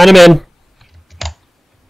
And I'm in.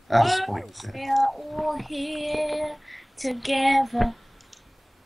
That's what he. We are all here together.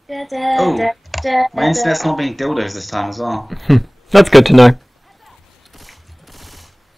Da, da, Oh, da, da, My da, internet's not being dildos this time as well. That's good to know.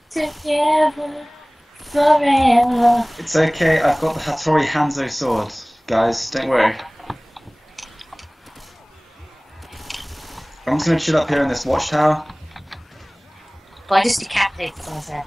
Together forever. It's okay, I've got the Hattori Hanzo sword. Guys, don't worry. I'm just gonna chill up here in this watchtower. Well, I just decapitated someone's head.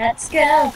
Let's go.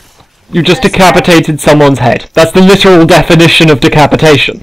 You just decapitated someone's head. That's the literal definition of decapitation.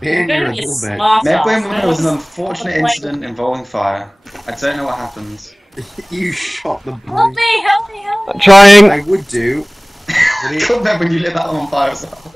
Ian, you're a little bit. smart Medwin, there was an unfortunate incident involving fire. I don't know what happened. You shot the boy. Help me, help me, help me. Trying. I would do. But God, Medwin, you lit that one on fire as well.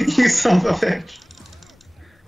you son of a bitch.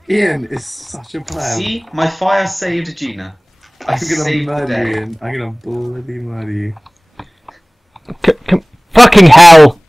Ian is such a player. See, my fire saved Gina. I I'm gonna saved the murder you. Ian. I'm gonna bloody murder you. C- c- fucking hell.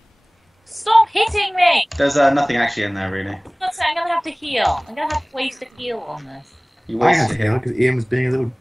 Stop hitting me! There's uh, nothing actually in there, really. I'm gonna have to heal. I'm gonna have to waste a heal on this. You I had wasted to heal because Ian was being a little.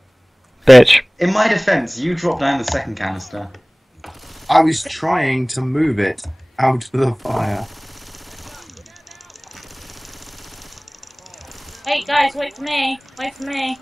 Bitch. In my defense, you dropped down the second canister. I was trying to move it out of the fire. Hey guys, wait for me. Wait for me.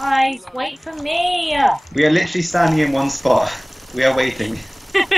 Guys, wait for me. We are literally standing in one spot. We are waiting. Thank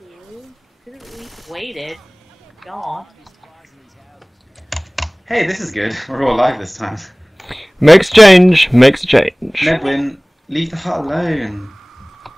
you. Could have at least waited. God. Hey, this is good. We're all alive this time. Makes change, makes change. Medwin, leave the hut alone.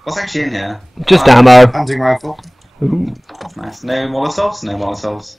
What's actually in here? Just Ah, ammo. Hunting rifle. Ooh. That's nice. No Molotovs? No Molotovs.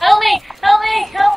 Help me! Help me! Help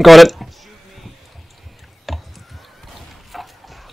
Got it.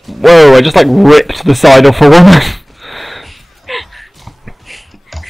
Whoa, I just like ripped the side off a woman.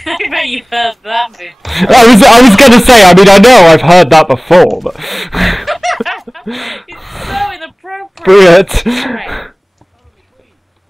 I bet you heard that bit. I was I was gonna say, I mean I know I've heard that before, but it's so inappropriate. but Right.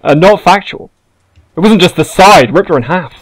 uh, not factual. It wasn't just the side, ripped her in half.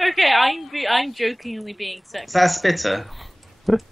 Okay, I'm be- I'm jokingly being Is sexist, that a spitter? But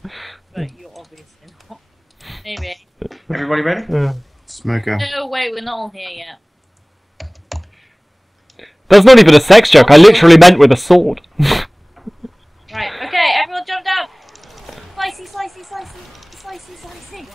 you're obviously not. Maybe. Everybody ready? Smoker. No, wait, we're not all here yet. That's not even a sex joke. I literally meant with a sword. Right, okay, everyone jump down! Slicey, slicey, slicey, slicey, slicey.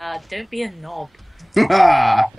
Uh, don't be a knob. Ha!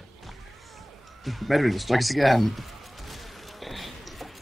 Medwin strikes again.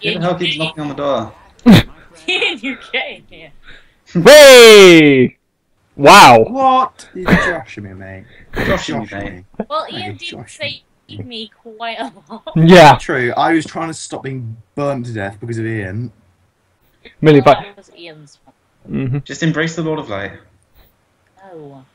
Who the hell keeps knocking on the door? Ian, you get in here. Hey! Wow. What? He's joshing me, mate. Joshing me, mate. Well, Hey, Ian did Josh. say eat me quite a lot. Yeah, True, I was trying to stop being burnt to death because of Ian. Millie, Well, but that was Ian's fault. hmm Just embrace the Lord of Light. No.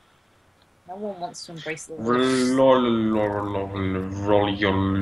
No one wants to embrace the Lord of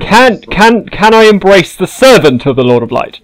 Light. can can can I embrace the servant of the Lord of Light?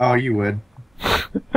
Oh, you would.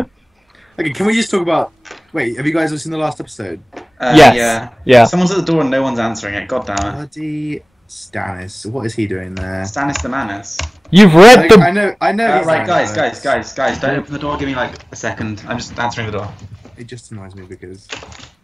okay, can we just talk about. Wait, have you guys seen the last episode? Uh, Yes. Yeah. Yeah. Someone's at the door and no one's answering it. God damn it. Bloody Stannis. What is he doing there? Stannis the Manus. You've I, read I the. know, I know. Uh, right, guys, guys, guys, guys, don't open the door. Give me like a second. I'm just answering the door. It just annoys me because.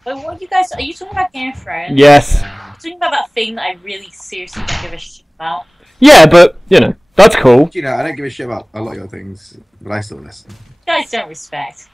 Wait, what are you guys? Are you talking about Game of Thrones? Yes. talking about that thing that I really seriously don't give a shit about. Yeah, but you know that's cool. you know, I don't give a shit about a lot of your things, but I still listen. You guys don't respect.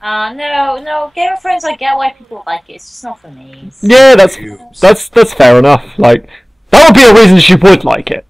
Uh, no, no, Game of Thrones, I get why people like it, it's just not for me. Yeah, that's Boobs. that's that's fair enough. Like that would be a reason she would like it,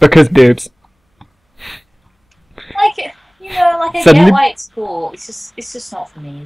because boobs. Like, it- you know, like I Suddenly- get why it's cool, it's just, it's just not for me.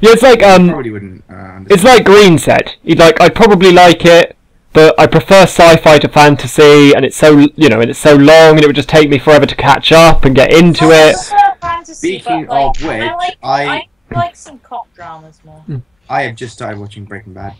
Yeah, it's like um, probably wouldn't. Uh, it's like Green said. He'd like I'd probably like it, but I prefer sci-fi to fantasy, and it's so you know, and it's so long, and it would just take me forever to catch up and get into I it. fantasy, Speaking but, like, of which, I like, I- I like some cop dramas more. I have just started watching Breaking Bad.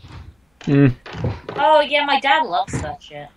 Mm. Oh yeah, my dad loves that shit.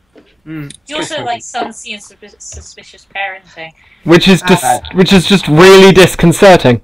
Mm, He also likes Sunsea and suspi- Suspicious Parenting. Which is just Uh, which is just really disconcerting.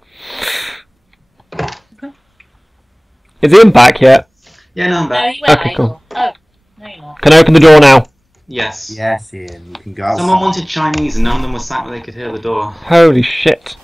Is Ian back yet? Yeah, no, I'm No, back. he went Okay, idle. cool. Oh, no, you're not. Can I open the door now? Yes. Yes, Ian, you can go outside. Someone wanted Chinese and none of them were sat where they could hear the door. Holy shit.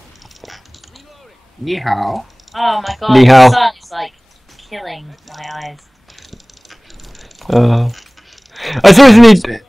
Ni hao. Oh my god, Ni hao. the sun is like killing my eyes. Uh, I seriously need.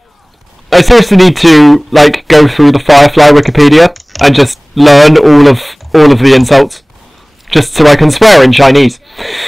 I seriously need to like go through the Firefly Wikipedia and just learn all of all of the insults, just so I can swear in Chinese.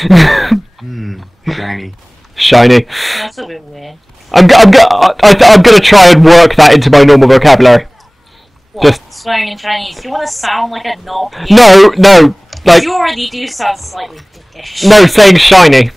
Hmm. Shiny. Shiny. That's a bit weird. I'm go- I'm go- I th- I'm gonna try and work that into my normal vocabulary. What? Just- swearing in Chinese. You want to sound like a knob? No, no, like you already do sound slightly dickish. no, saying shiny,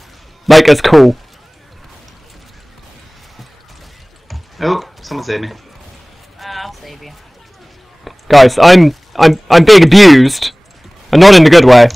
like as cool. Oh, someone saved me. Ah, I'll save you. Guys, I'm I'm I'm being abused, and not in the good way.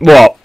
What?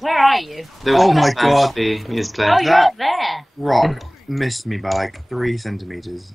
Where are you? There was Oh my smash God. The music Oh, player. you're That- up there. Rock missed me by like three centimeters.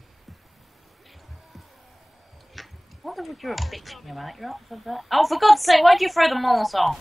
I wonder what you're bitching about. You're up for that. Oh, for God's sake, why'd you throw the Molotov?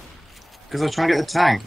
Because I was trying to get the tank.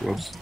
Whoops.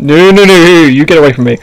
No, no, no! You get away from me.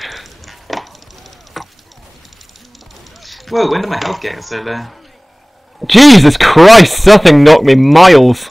Whoa, when did my health get so low? Jesus Christ! Something knocked me miles.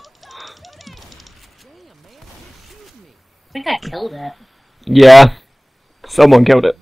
I think I killed it. Yeah, someone killed it.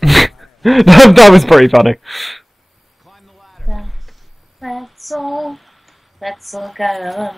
that, that was pretty funny. Let's all, let's all go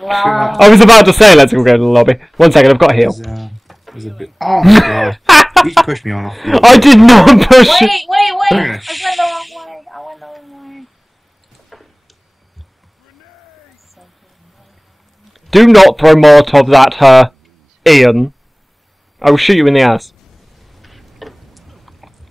along. I was about to say, let's go go to the lobby. One second, I've got a heal. There's, uh, a bit. Oh my god. you just pushed me on off. the- I did not push it. Wait, wait, wait! I'm I gonna went the wrong way. I went the wrong way. Do not throw Molotovs at her, Ian. I will shoot you in the ass.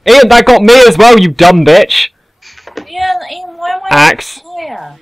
Ian, that got me as well, you dumb bitch. Ian, Ian, why am I Axe.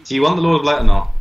Do you want the Lord of Light or not?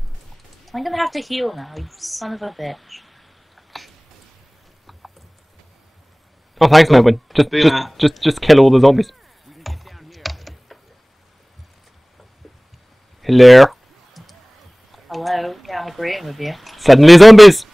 I'm gonna have to heal now, you son of a bitch. Oh, thanks, Melvin. Just, just, Boomer. just, just kill all the zombies. Hello. Hello? Yeah, I'm agreeing with you. Suddenly zombies.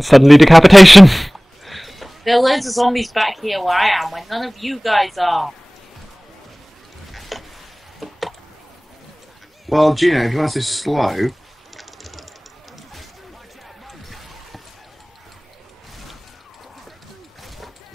Suddenly decapitation. There are loads of zombies back here where I am, where none of you guys are. Well, Gino, if you want to say slow,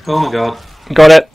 Oh my god. Got it.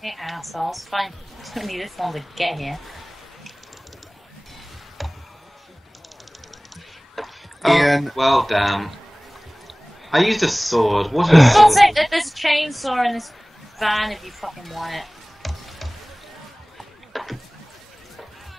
Hey, assholes. Fine. Took me this long to get here. Oh, Ian. well, damn. I used a sword. What For a sword. sake, there's a chainsaw in this van if you fucking want it.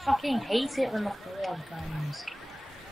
Fucking hate it when the horde comes.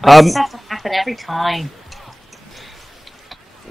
Um, this has to happen every time.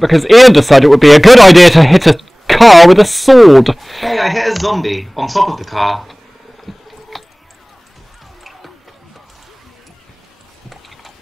because Ian decided it would be a good idea to hit a car with a sword. Hey, I hit a zombie on top of the car.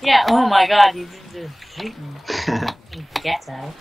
Yeah, oh my god, you did the shooting. Fucking Ghetto.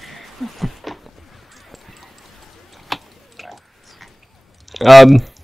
Um, I'm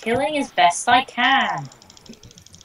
killing as best I can.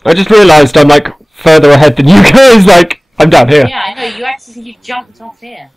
I just realised I'm like further ahead than you guys. Like I'm down here. Yeah, I know, you actually you jumped off here.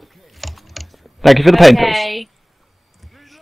Thank you for the pain pills. okay.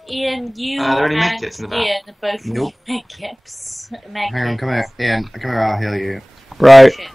Ian, you Uh, are there any and in the? Ian both Nope. need medkits. Medkits. hang on, come here. Ian, come here, I'll heal you. Right. Shit.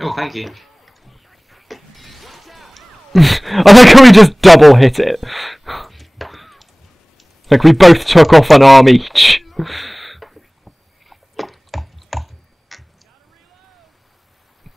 Oh, thank you. I like how we just double hit it. Like we both took off an arm each.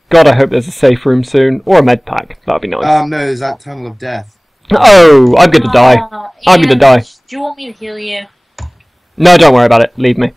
God, I hope there's a safe room soon or a med pack. That'd be nice. Um, no, there's that tunnel of death. oh, I'm gonna die. Oh, I'm gonna die. Do you want me to heal you? No, don't worry about it. Leave me.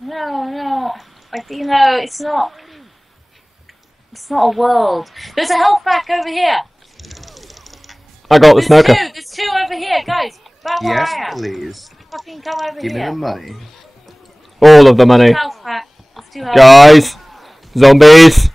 No, no. I you know, it's not. It's not a world. There's a health pack over here. I got the There's smoker. two. There's two over here, guys. Back Yes, am. please. Fucking come over Give me here. the money. All of the money. Health pack. It's too hard. Guys, zombies,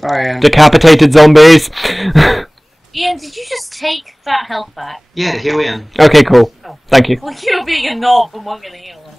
Sorry, Ian. decapitated zombies. Ian, did you just take that health pack? Yeah, to heal Ian. okay, cool. Thank you. Well, you were being a knob and weren't going to heal him.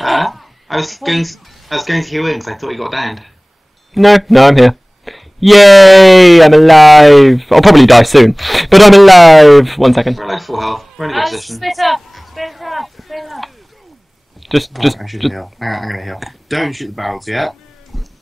Uh, I was going. I was going to heal Ian because I thought he got downed. No, no, I'm here. Yay! I'm alive. I'll probably die soon, but I'm alive. One second. We're like full health. We're in a good Uh, position. spitter! Spitter! Spitter! Just, Oh, just, I should just. heal. Hang on, I'm gonna heal. Don't shoot the barrels yet.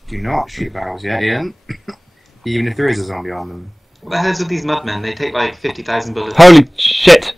Do not shoot the barrels yet, Ian. Even if there is a zombie on them. What the hell is with these mudmen? They take like fifty thousand bullets. Holy shit!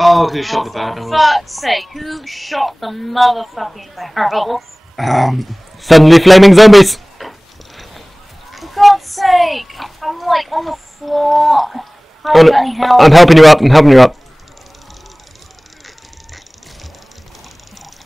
Oh, who shot the barrels? For barrels? fuck's sake, who shot the motherfucking barrels? Um, Suddenly flaming zombies. For God's sake! I'm like on the floor. How you no, got any help? I'm helping you up. I'm helping you up.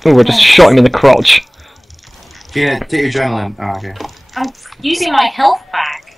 Oh, I just shot him in the crotch. Gina, take your adrenaline. Oh, okay. I'm using my health pack.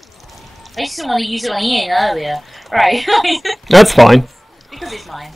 I just didn't want to use it on Ian earlier. Right. That's fine. because it's mine.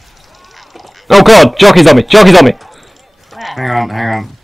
Oh god, jockey's on me. Jockey's on me. Where? Hang on, hang on.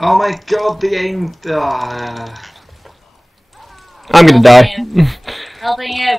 Oh my god, the aim. Uh, I'm gonna die. Helping you.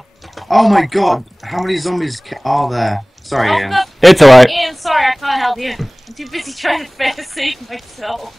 Oh my god, how many zombies are there? Sorry, Ian. no. it's alright. Ian, sorry, I can't help you. I'm too busy trying to fair save myself.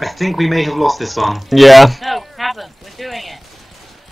I think we may have lost this one. Yeah. No, haven't. We're doing it.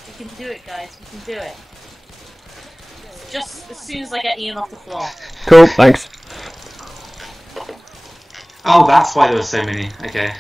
We can do it, guys. We can do it. Just as soon as I get Ian off the floor. Cool, thanks. Oh, that's why there were so many. Okay.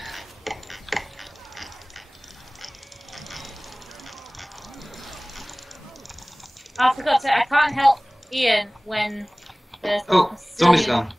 I forgot to. I can't help Ian when there's. Oh, zombie's gone.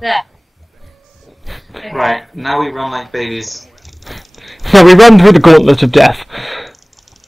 There. Okay. Right, now we run like babies. Now we run through the gauntlet of death.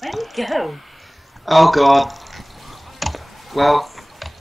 Where do you go? Oh god. Well,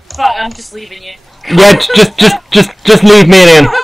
Fuck, I'm just leaving you. Yeah, just, just, just, just leave me and Ian.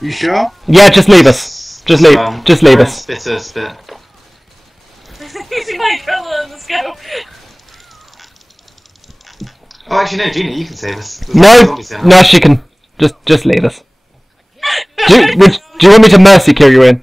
You sure? Yeah, just leave us. Just leave, um, just leave us. Spitter, spit. Using my adrenaline, let's go. Oh, actually, no, Gina, you can save us. There's No, zombies no, she can. Just, just leave us. Do, would, do you want me to mercy kill you in?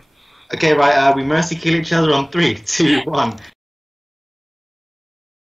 Okay, right, uh, we mercy kill each other on three, two, one.